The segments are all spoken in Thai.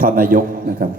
ท่านนายกนะครับ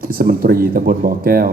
เทศมนตรีตำบลบ่อแก้ว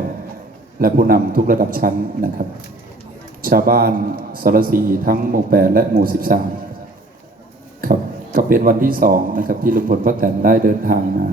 และผู้นำทุกระดับชั้นนะครับ ชาวบ้านสารสีทั้งหมู่แปดและหมู่สิบสามครับก็เป็นวันที่สองนะครับที่ลุงพลป้าแตนได้เดินทางมา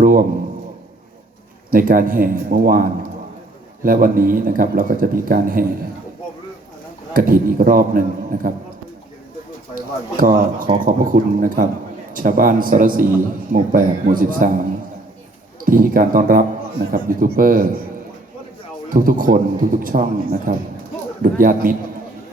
ร่วมในการแห่เมื่อวาน และวันนี้นะครับเราก็จะมีการแห่กระถินอีกรอบหนึ่งนะครับ ก็ขอขอบพระคุณนะครับ ชาวบ้านสารสีหมู่แปดหมู่สิบสามที่การต้อนรับนะครับยูทูบเบอร์ทุกๆ คนทุกๆ ช่องนะครับดุจญาติมิตร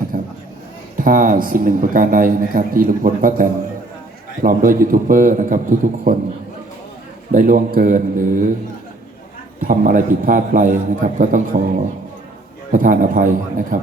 นะครับ ถ้าสิ่งหนึ่งประการใดนะครับ ที่ลุงพลป้าแตนพร้อมด้วยยูทูบเบอร์นะครับ ทุกๆ คนได้ล่วงเกินหรือทำอะไรผิดพลาดไปนะครับ ก็ต้องขอประทานอภัยนะครับ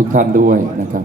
ทุกๆท่านด้วยนะครับ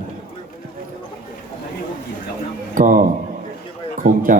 ก็คงจะ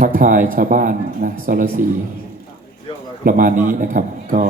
ทักทายชาวบ้านนะสรสีประมาณนี้นะครับ ก็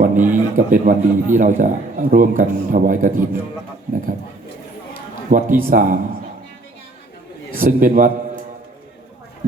วันนี้ก็เป็นวันดีที่เราจะร่วมกันถวายกฐินนะครับ วัดที่สามซึ่งเป็นวัด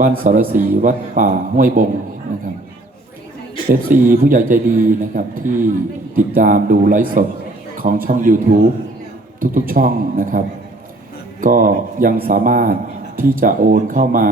บ้านสรสีวัดป่าห้วยบงนะครับเอฟซีผู้ใหญ่ใจดีนะครับที่ติดตามดูไลฟ์สดของช่อง YouTube ทุกๆช่องนะครับ ก็ยังสามารถที่จะโอนเข้ามา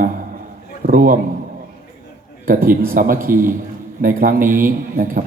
ร่วมกระถินสามัคคีในครั้งนี้นะครับ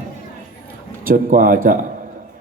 จนกว่าจะ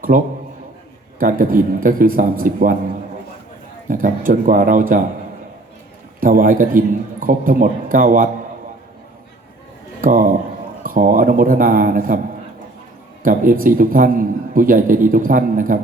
ครบการกระถินก็คือ 30 วันนะครับ จนกว่าเราจะถวายกระถินครบทั้งหมด 9 วัด ก็ขออนุโมทนานะครับ กับ FC ทุกท่าน ผู้ใหญ่ใจดีทุกท่านนะครับ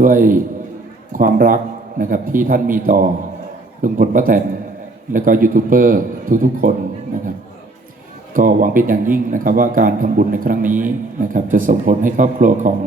ด้วยความรัก นะครับที่ท่านมีต่อลุงพลป้าแตนและก็ยูทูบเบอร์ทุกๆคนนะครับ ก็หวังเป็นอย่างยิ่งนะครับ ว่าการทำบุญในครั้งนี้นะครับ จะส่งผลให้ครอบครัวของ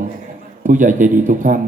ผู้ใหญ่ใจดีทุกท่าน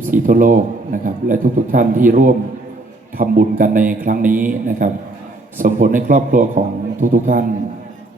FC ทั่วโลกนะครับ และทุกๆท่านที่ร่วมทำบุญกันในครั้งนี้นะครับส่งผลให้ครอบครัวของทุกๆท่าน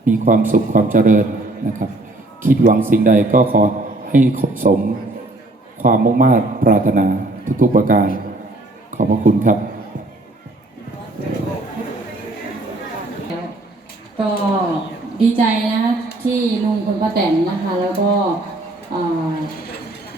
มีความสุขความเจริญนะครับ คิดหวังสิ่งใดก็ขอให้สมความมุ่งมา่ปรารถนาทุกๆประการ ขอบพระคุณครับ ก็ดีใจนะคะที่ลุงคุณป้าแตนนะคะ แล้วก็อ่า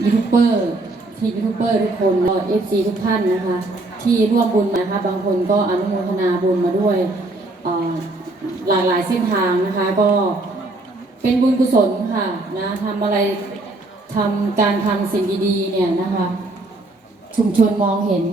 ยูทูบเบอร์ที่ยูทูบเบอร์ทุกคนเอฟซีทุกท่านนะคะ ที่ร่วมบุญมานะคะบางคนก็อนุโมทนาบุญมาด้วยหลากหลายเส้นทางนะคะ ก็เป็นบุญกุศลค่ะนะทำอะไรทำการทำสิ่งดีๆเนี่ยนะคะ ชุมชนมองเห็น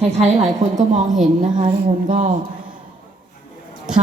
ใครๆหลายคนก็มองเห็นนะคะ ทุกคนก็ท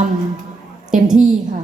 ำเต็มที่ค่ะ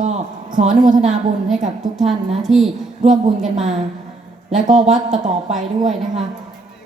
ก็ขออนุโมทนาบุญให้กับทุกท่านนะที่ร่วมบุญกันมา แล้วก็วัดต่อๆไปด้วยนะคะ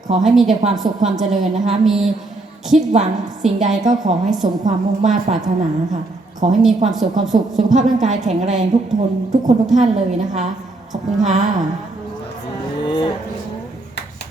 ขอให้มีแต่ความสุขความเจริญนะคะ มีคิดหวังสิ่งใดก็ขอให้สมความมุ่งมา่ปรารถนาค่ะ ขอให้มีความสุขความสุขสุขภาพร่างกายแข็งแรงทุกทนทุกคนทุกท่านเลยนะคะ ขอบคุณค่ะ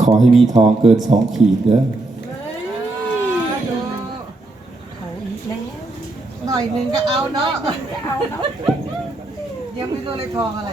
ขอให้มีทองเกินสองขีดเด้อ ห น่อยหนึ่งก็เอาเนาะยังไม่รู้เลยทองอะไร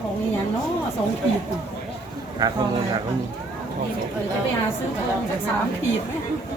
ของอย่างเนาะสองขีดน่ะขาข้อมูลขาข้อมูลเออจะไปหาซื้อทองจากสามขีด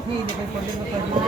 นี่เนี่ยเป็นคนที่ไม่เคยรู้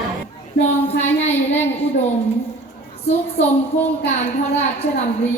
รองค้าใหญ่แหล่งอุดมสุขสมโครงการพระราชดำริ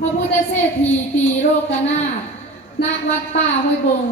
พระพุทธเศรษฐีปีโรกนาถณวัดป่าห้วยบง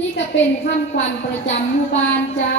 นี่ก็เป็นคำขวัญประจำหมู่บ้านจ้า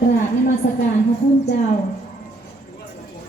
กราบนมัสการพระคุณเจ้า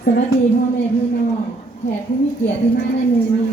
สวัสดีพ่อแม่พี่น้องแขกผู้มีเกียรติที่มาในมือนี้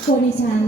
โคดิฉัน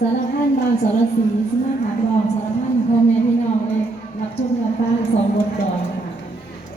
สารพันบางสารสีสมาหาบองสารพันพ่อแม่พี่น้องเลยรับชมรับฟังสองบทก่อนค่ะ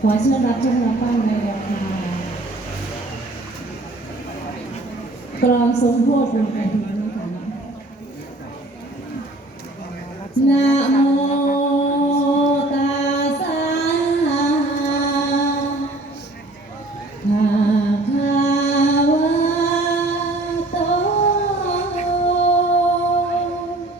ขอเชิญรับชมรับฟังในราคากรองสมโพธิบุญกระถิ่น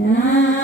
Yeah.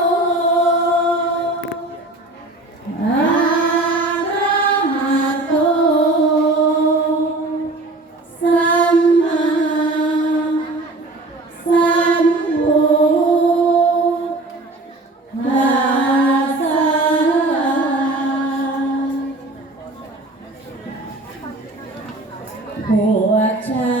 พวกฉั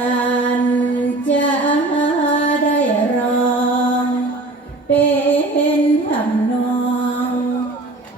นจะได้ร้องเป็นทำนอง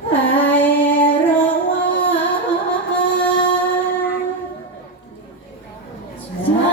ไพเราะว่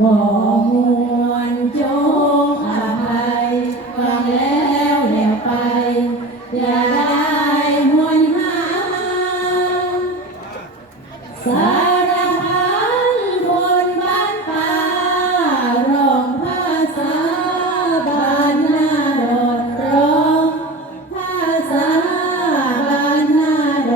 more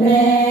Amen.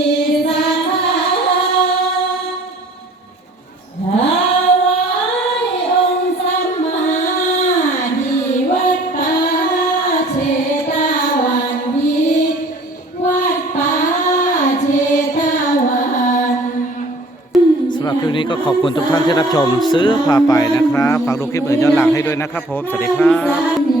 ขอบคุณทุกท่านที่รับชมซื้อพาไปนะครับฝากดูคลิปอื่นย้อนหลังให้ด้วยนะครับผมสวัสดีครับ